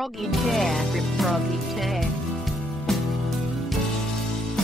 Froggy chair, rip froggy chair.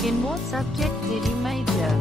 In what subject did you major?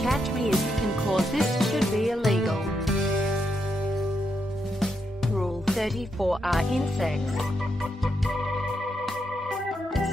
Catch me if you can cause this should be illegal. Rule 34 are insects.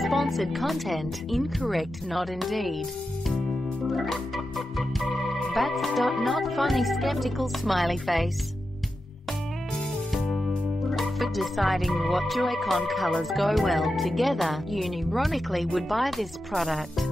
Sponsored content, incorrect not indeed. Bats. Dot, not funny, skeptical smiley face. Deciding what Joy-Con colors go well together, unironically would buy this product. The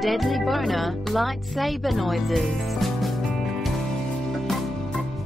Deadly Boner, lightsaber noises.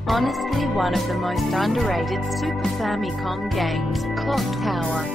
Honestly one of the most underrated Super Famicom games, Clock Tower.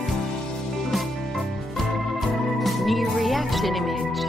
New reaction image.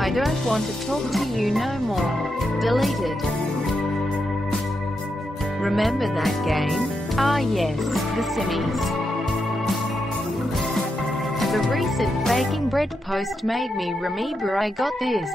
I don't want to talk to you no more. Deleted. Remember that game? Ah yes, The Simmies. The recent baking bread post made me remember I got this.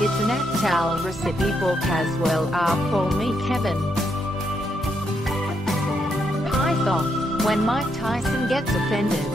It's an actual recipe for Caswell R. Call me Kevin. Python. When Mike Tyson gets offended.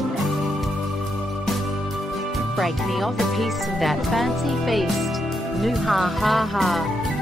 Break me off a piece of that fancy feast. New ha ha ha.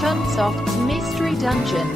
Chunsoft's Mystery Dungeon.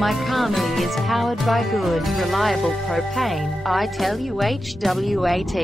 My Carmelie is powered by good, reliable propane, I tell you HWAT.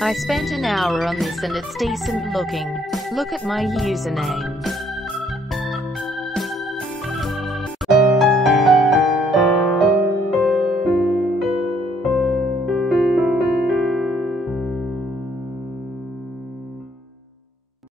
I spent an hour on this and it's decent looking. Look at my username.